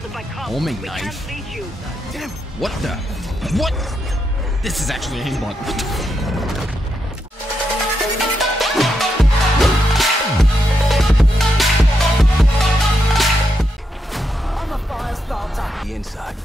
surrounded by cops. Homing knife? Can't reach you. Damn, what the? What? This is actually a aimbot. What the? The inside.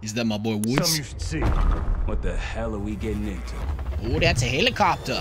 Is that my boy Something Woods? you should see. What the hell are we getting into? Oh, that's a helicopter.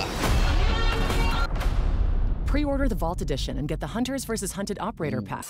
Pre-order the Vault Edition and get the Hunters vs. Hunted Operator Pack.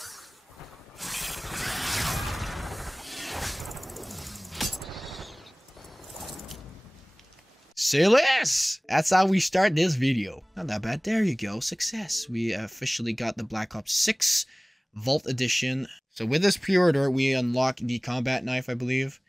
Say less! That's how we start this video. Not that bad. There you go. Success. We officially got the Black Ops 6 Vault Edition. So with this pre-order, we unlock the combat knife, I believe.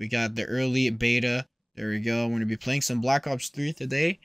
We got the early beta. There we go. I'm going to be playing some Black Ops 3 today.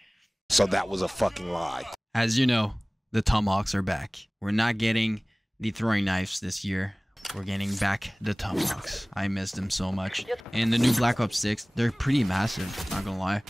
So that was a fucking lie. As you know, the Tomahawks are back. We're not getting the throwing knives this year. We're getting back the Tomahawks. I miss them so much. And the new Black Ops 6, they're pretty massive, not gonna lie.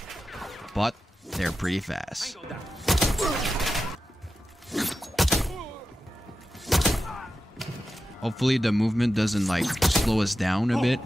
But they're pretty fast. Hopefully the movement doesn't like slow us down a bit.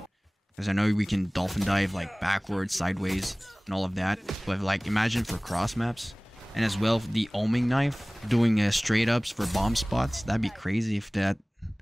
Because I know we can dolphin dive like backwards, sideways, and all of that. But like imagine for cross maps. And as well the oming knife doing uh, straight ups for bomb spots. That'd be crazy if that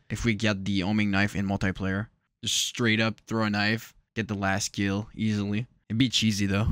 if we get the oming knife in multiplayer. Just straight up throw a knife, get the last kill easily. It'd be cheesy though.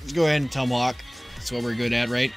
Let's go ahead and tomahawk. That's what we're good at, right?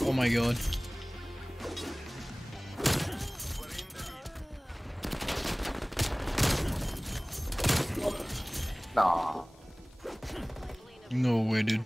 Oh my god. No way, dude.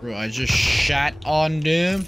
Bro, I just shot on them.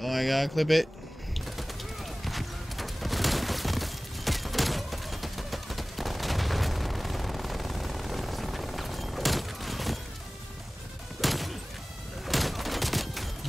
Oh my god, clip it.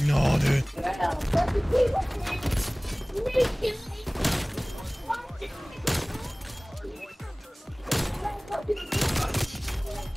No, dude.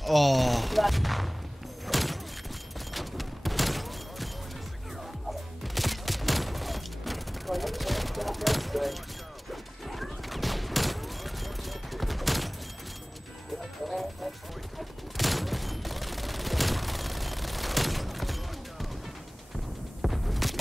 Oh.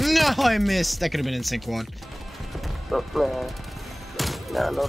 No, I missed. That could have been in sync one. Uh, nah, no,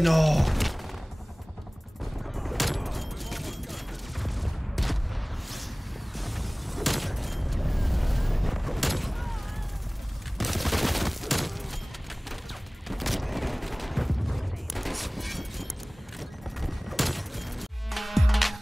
No.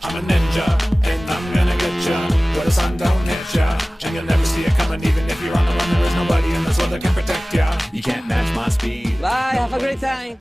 I'm a ninja, and I'm gonna get ya where the sun don't hit ya. And you'll never see it coming, even if you're on the run. There is nobody in this world that can protect ya. You can't match my speed. Bye, have a great time.